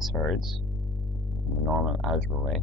surds in the normal algebra way.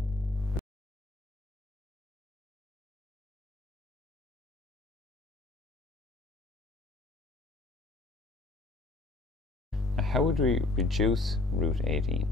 Now how would we reduce root 18?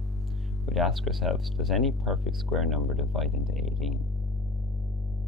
We'd ask ourselves, does any perfect square number divide into 18?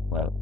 Well,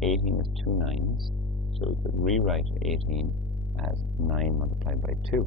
18 is two nines, so we could rewrite 18 as 9 multiplied by 2.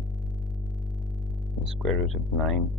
The square root of 9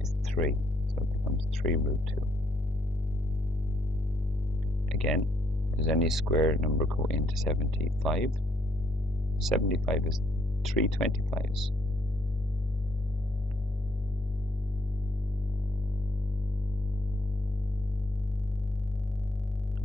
is 3, so it becomes 3 root 2. Again, does any square number go into 75? 75 is 3 25s.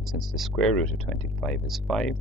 Since the square root of 25 is 5,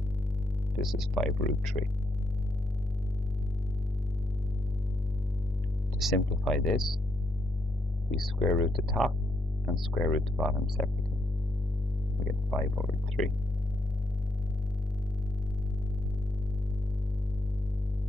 this is 5 root 3. Simplify this, we square root the top and square root the bottom separately. We get 5 over 3.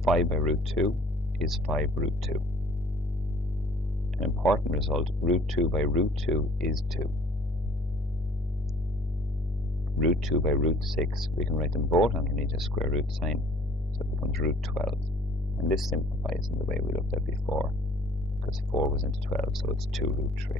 5 by root 2 is 5 root 2. An important result, root 2 by root 2 is 2 root 2 by root 6, we can write them both underneath a square root sign, so it becomes root 12. And this simplifies in the way we looked at before, because 4 was into 12, so it's 2 root 3.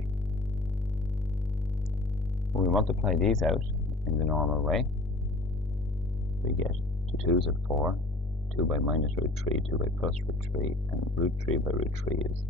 When we multiply these out in the normal way, we get 2 2s are 4, 2 by minus root 3, 2 by plus root 3, and root 3 by root 3 is,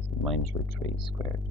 is minus root 3 squared.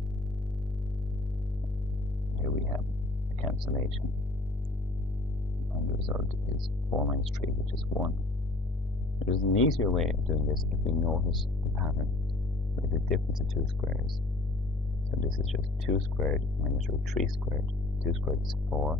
Here we have a cancellation and the result is 4 minus 3 which is 1. There's an easier way of doing this if we notice the pattern with the difference of two squares. So this is just 2 squared minus root 3 squared. 2 squared is 4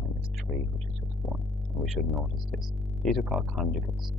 minus 3 which is just 1. And we should notice this. These are called conjugates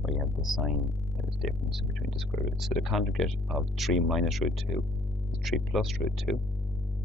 where you have the sign that is different between the square roots. So the conjugate of 3 minus root 2 is 3 plus root 2.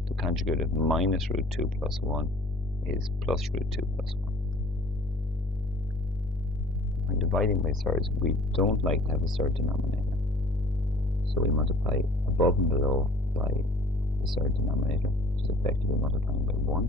The conjugate of minus root 2 plus 1 is plus root 2 plus 1. When dividing by surds, we don't like to have a surd denominator. So we multiply above and below by the surd denominator, which is effectively multiplying by 1.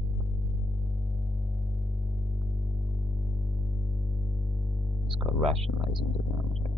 It's called rationalizing the denominator.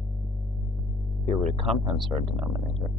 Here with a compound surd denominator,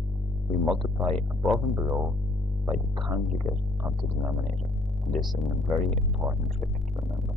we multiply above and below by the conjugate of the denominator. This is a very important trick to remember.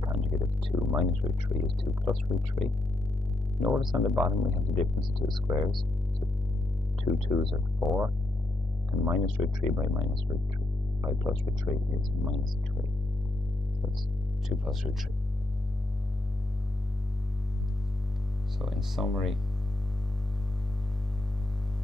Conjugate of 2 minus root 3 is 2 plus root 3. Notice on the bottom we have the difference of two squares. So 2 2's are 4, and minus root 3 by minus root 3 by plus root 3 is minus 3. So it's 2 plus root 3. So in summary,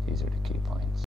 these are the key points.